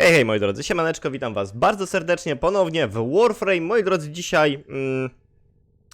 Hej, hej moi drodzy, siemaneczko, witam was bardzo serdecznie ponownie w Warframe. Moi drodzy, dzisiaj mm,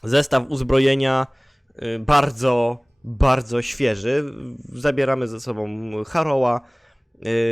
zestaw uzbrojenia y, bardzo, bardzo świeży. Zabieramy ze sobą Harrowa,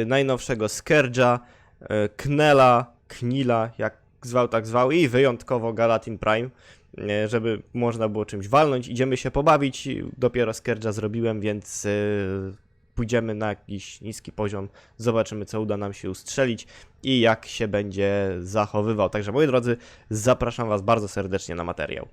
y, najnowszego Scourge'a, y, Knela, Knila, jak zwał tak zwał i wyjątkowo Galatin Prime, y, żeby można było czymś walnąć. Idziemy się pobawić, dopiero Scourge'a zrobiłem, więc y, pójdziemy na jakiś niski poziom, zobaczymy co uda nam się ustrzelić i jak się będzie zachowywał. Także moi drodzy, zapraszam Was bardzo serdecznie na materiał.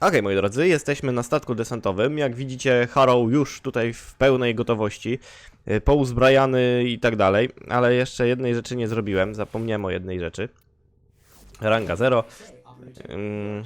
Okej, moi drodzy, jesteśmy na statku desantowym. Jak widzicie, Harrow już tutaj w pełnej gotowości, y, pouzbrajany i tak dalej, ale jeszcze jednej rzeczy nie zrobiłem, zapomniałem o jednej rzeczy. Ranga 0. Ym,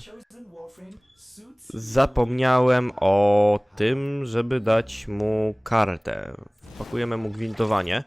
zapomniałem o tym, żeby dać mu kartę. Wpakujemy mu gwintowanie.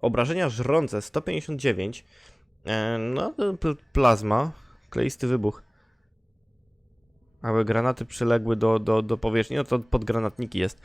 Obrażenia żrące 159. E, no, plazma, kleisty wybuch. Aby granaty przyległy do, do, do powierzchni, no to pod granatniki jest.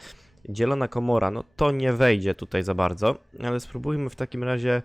Dzielona komora, no to nie wejdzie tutaj za bardzo, ale spróbujmy w takim razie.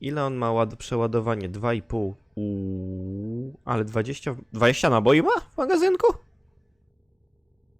Ile on ma ład przeładowanie? 2,5. Uuu, ale 20, 20 naboi ma w magazynku?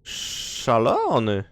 Szalony.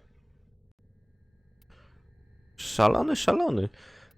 Szalony, szalony.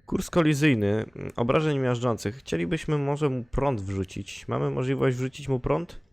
Kurs kolizyjny, mm, obrażeń miażdżących. Chcielibyśmy może mu prąd wrzucić. Mamy możliwość wrzucić mu prąd?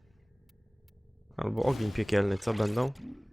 Albo ogień piekielny, co będą?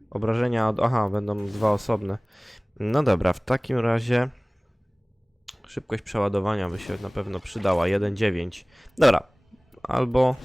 Obrażenia od... Aha, będą dwa osobne. No dobra, w takim razie... Szybkość przeładowania by się na pewno przydała. 1,9. Dobra. Albo...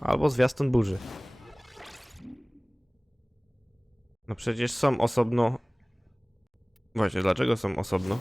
Albo zwiastun burzy. No przecież są osobno... Właśnie, dlaczego są osobno?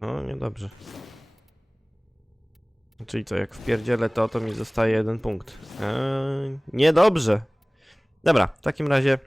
No, niedobrze. Czyli co, jak wpierdzielę to, to mi zostaje jeden punkt. Eee, niedobrze. Dobra, w takim razie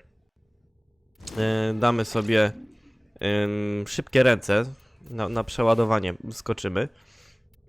e, damy sobie szybkie ręce na, na przeładowanie, skoczymy.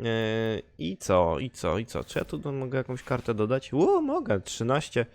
E, I co, i co, i co? Czy ja tu mogę jakąś kartę dodać? Ło, mogę, 13.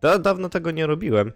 Da, dawno tego nie robiłem.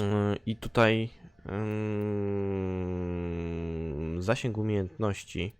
E, I tutaj zasięg umiejętności.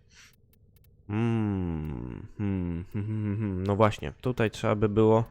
Mm, hmm, hmm, hmm, hmm. No właśnie, tutaj trzeba by było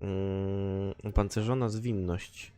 mm, opancerzona zwinność.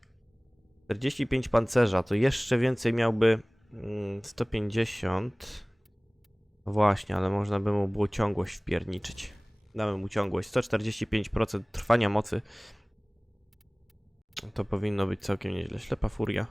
45 pancerza, to jeszcze więcej miałby mm, 150. No właśnie, ale można by mu było ciągłość wpierniczyć. Damy mu ciągłość. 145% trwania mocy. To powinno być całkiem nieźle. Ślepa furia.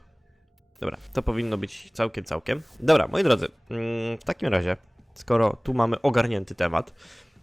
Dobra, to powinno być całkiem, całkiem. Dobra, moi drodzy, mm, w takim razie skoro tu mamy ogarnięty temat,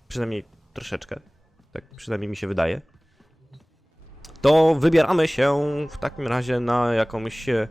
przynajmniej troszeczkę, tak przynajmniej mi się wydaje, to wybieramy się w takim razie na jakąś e,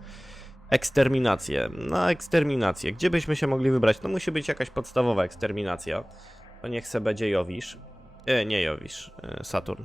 eksterminację. Na eksterminację. Gdzie byśmy się mogli wybrać? No musi być jakaś podstawowa eksterminacja. To niech se będzie Jowisz. E, nie Jowisz, e, Saturn.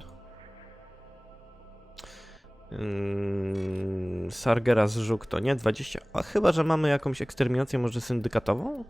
Ym, Sargera z Żuk to nie, 20. A chyba, że mamy jakąś eksterminację może syndykatową?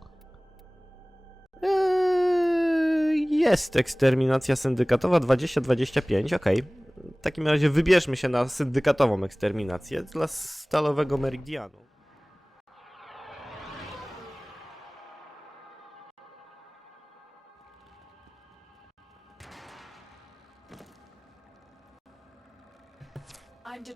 Eee, Jest eksterminacja syndykatowa 20-25, okej. W takim razie wybierzmy się na syndykatową eksterminację dla stalowego meridianu.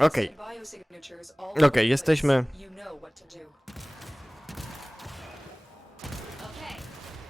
Okej. Okej, Okej, jesteśmy- jesteśmy. Okay,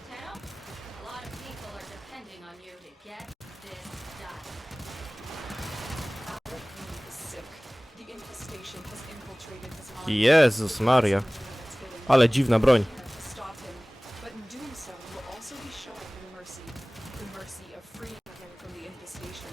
Tano, a lot of people are depending get this done. Jezus Maria, ale dziwna broń. Stop him, but in doing so, you will also be showing him mercy, the mercy of freeing him from the infestation.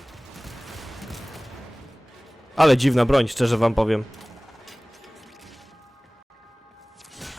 Ale dziwna broń, szczerze wam powiem.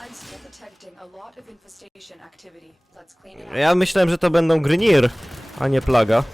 Ants are detecting a lot of infestation activity. Let's clean it up. Ja myślałem, że to będą Grynir, a nie Plaga.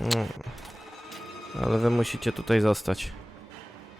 Mm. Ale wy musicie tutaj zostać.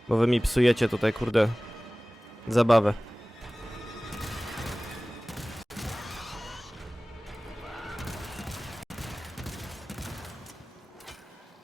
Bo wy mi psujecie tutaj, kurde, zabawę.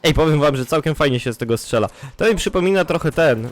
Ej, powiem wam, że całkiem fajnie się z tego strzela. To mi przypomina trochę ten...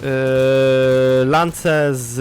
Yy, lance z,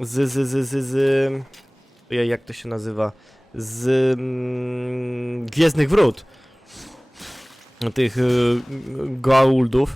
z, z, z, z, z, jak to się nazywa, z mm, Gwiezdnych Wrót. Tych y, Goa'uldów.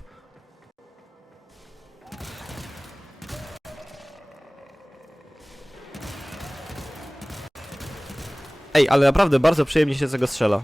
Ej, ale naprawdę bardzo przyjemnie się z tego strzela.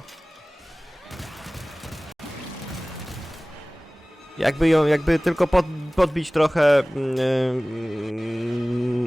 Jakby ją, jakby tylko pod, podbić trochę mm,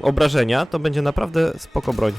obrażenia, to będzie naprawdę spoko broń.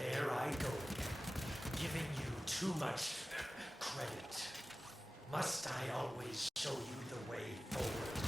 I go again, giving you too much credit. Must I always show you the way forward?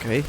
Okej.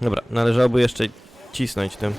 Dobra, należałoby jeszcze cisnąć tym.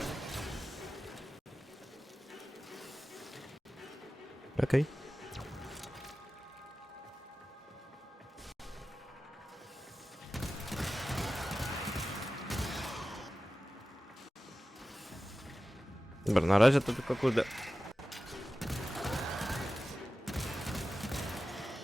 Okej. Dobra, na razie to tylko kurde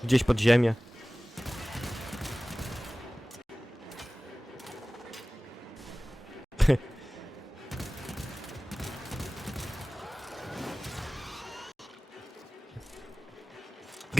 Gdzieś pod ziemię.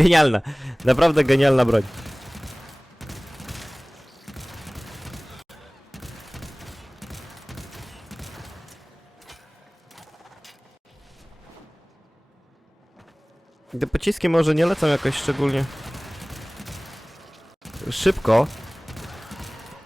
Genialna. Naprawdę genialna broń. Te pociski może nie lecą jakoś szczególnie szybko,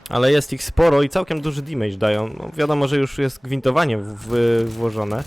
ale jest ich sporo i całkiem duży damage dają. No, wiadomo, że już jest gwintowanie w, w, włożone,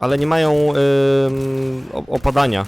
ale nie mają o- opadania.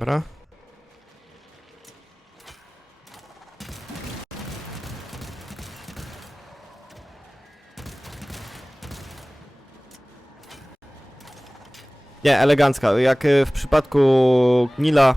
Dobra. Nie, elegancka. Jak y, w przypadku Nila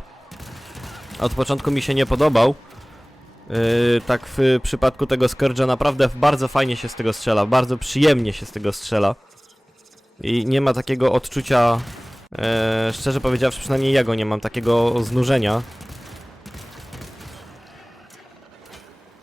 od początku mi się nie podobał, yy, tak w przypadku tego Scourge'a naprawdę bardzo fajnie się z tego strzela, bardzo przyjemnie się z tego strzela. I nie ma takiego odczucia, e, szczerze powiedziawszy, przynajmniej ja go nie mam, takiego znużenia.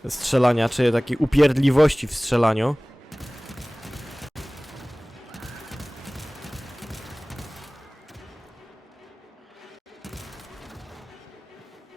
Strzelania, czy takiej upierdliwości w strzelaniu.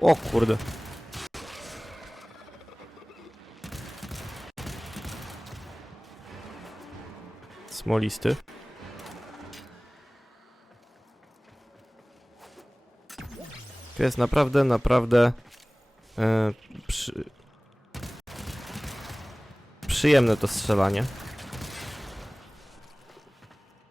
O kurde. Smolisty. To jest naprawdę, naprawdę e, przy... przyjemne to strzelanie.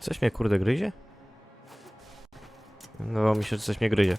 Coś mnie kurde gryzie? No mi się, że coś mnie gryzie.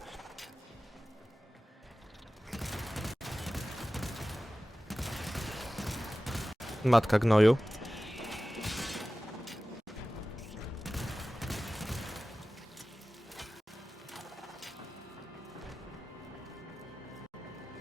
Matka gnoju.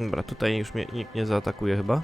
Dobra, tutaj już mnie nikt nie zaatakuje chyba.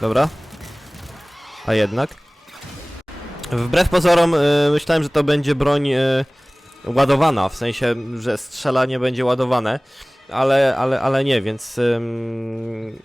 Dobra. A jednak. Wbrew pozorom y, myślałem, że to będzie broń y, ładowana, w sensie, że strzelanie będzie ładowane, ale, ale, ale nie, więc... ym,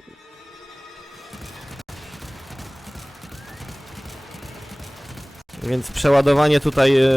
Więc przeładowanie tutaj y,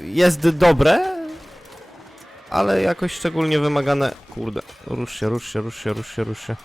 jest dobre, ale jakoś szczególnie wymagane. Kurde, rusz się, rusz się, rusz się, rusz się, rusz się.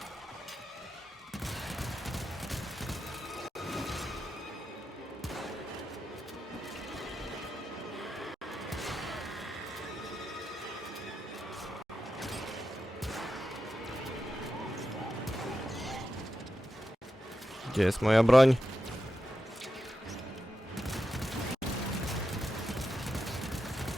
Gdzie jest moja broń?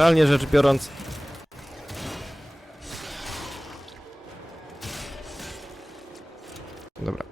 Generalnie rzecz biorąc. Dobra.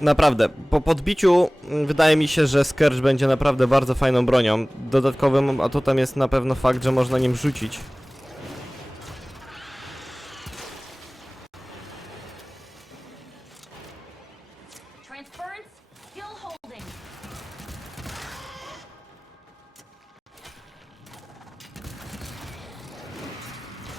Naprawdę, po podbiciu mm, wydaje mi się, że Scourge będzie naprawdę bardzo fajną bronią. Dodatkowym atutem jest na pewno fakt, że można nim rzucić.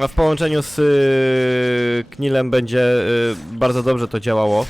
A w połączeniu z yy, Knilem będzie yy, bardzo dobrze to działało.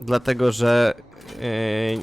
Dlatego, że yy,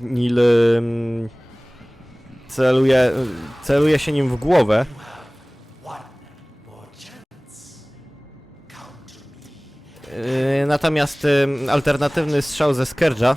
Nil celuje, celuje się nim w głowę. Natomiast alternatywny strzał ze Skerja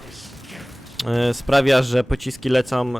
sprawia, że pociski lecą,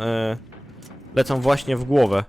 lecą właśnie w głowę.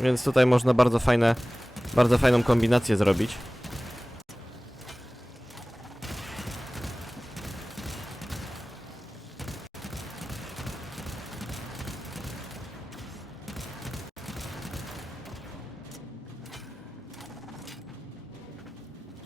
Więc tutaj można bardzo fajne, bardzo fajną kombinację zrobić.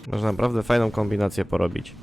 Można naprawdę fajną kombinację porobić.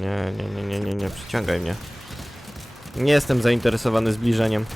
Nie, nie, nie, nie, nie, nie, przyciągaj mnie. Nie jestem zainteresowany zbliżeniem.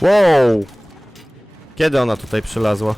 Wow! Kiedy ona tutaj przylazła?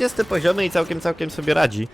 Na 30 poziomie i całkiem, całkiem sobie radzi.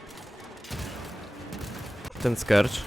Ten skercz.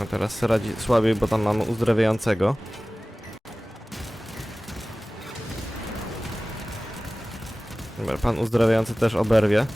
A teraz radzi słabiej, bo tam mamy uzdrawiającego. Pan uzdrawiający też oberwie.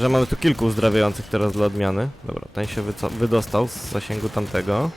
Że mamy tu kilku uzdrawiających teraz dla odmiany. Dobra, ten się wydostał z zasięgu tamtego.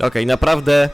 Okej, naprawdę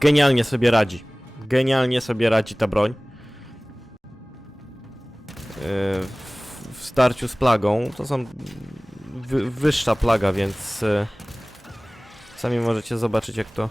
genialnie sobie radzi. Genialnie sobie radzi ta broń. Starciu z plagą. To są wy, wyższa plaga, więc e, sami możecie zobaczyć jak to.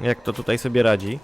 Jak to tutaj sobie radzi.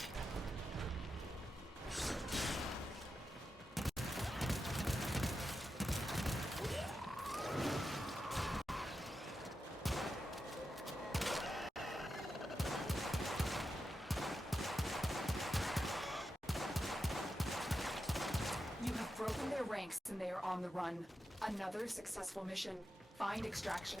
Find extraction.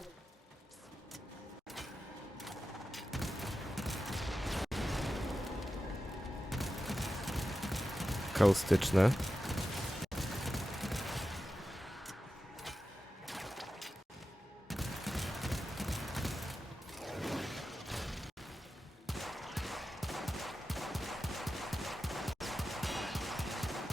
Kaustyczne.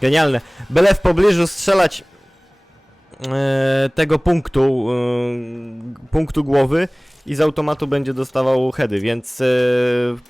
Genialne. Byle w pobliżu strzelać tego punktu, e, punktu głowy i z automatu będzie dostawał heady, więc e,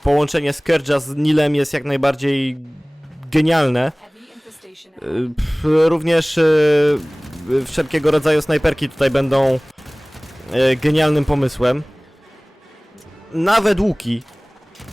połączenie Scourge'a z Nilem jest jak najbardziej genialne. Również wszelkiego rodzaju snajperki tutaj będą genialnym pomysłem. Nawet łuki.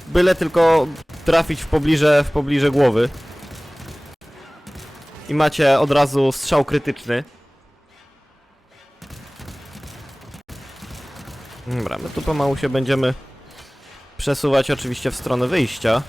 Byle tylko trafić w pobliże, w pobliże głowy. I macie od razu strzał krytyczny. Dobra, my tu pomału się będziemy przesuwać oczywiście w stronę wyjścia.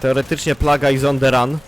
Teoretycznie plaga i on the run.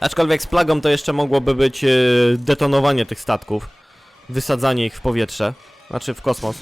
Aczkolwiek z plagą to jeszcze mogłoby być yy, detonowanie tych statków. Wysadzanie ich w powietrze. Znaczy w kosmos.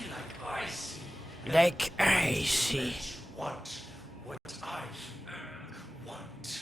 Like I see. Like I see. Want what I uh, want.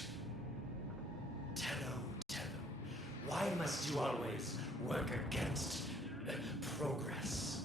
Tenno, Tenno, why must you always work against uh, progress?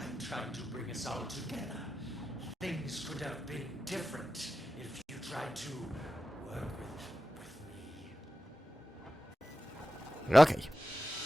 I'm trying to bring us all together. Things could have been different if you tried to work with, with me. Okej.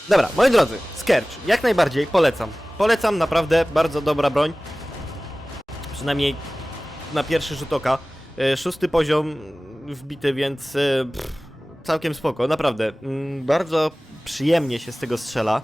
Dobra, moi drodzy, Scourge, jak najbardziej polecam. Polecam, naprawdę, bardzo dobra broń. Przynajmniej na pierwszy rzut oka. E, Szósty poziom wbity, więc e, pff, całkiem spoko, naprawdę. Mm, Bardzo przyjemnie się z tego strzela.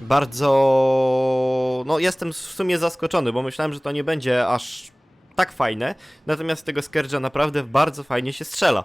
Bardzo... No, jestem w sumie zaskoczony, bo myślałem, że to nie będzie aż tak fajne. Natomiast tego Scourge'a naprawdę bardzo fajnie się strzela.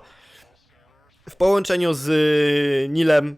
W połączeniu z y, Nilem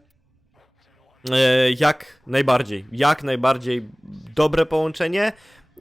E, jak najbardziej, jak najbardziej dobre połączenie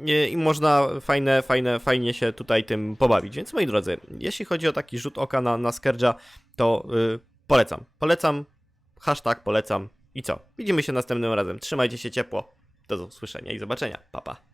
e, i można fajne, fajne, fajnie się tutaj tym pobawić. Więc moi drodzy, jeśli chodzi o taki rzut oka na, na Scourge'a, to y, polecam. Polecam, hashtag polecam i co? Widzimy się następnym razem. Trzymajcie się ciepło. Do usłyszenia i zobaczenia. Pa, pa.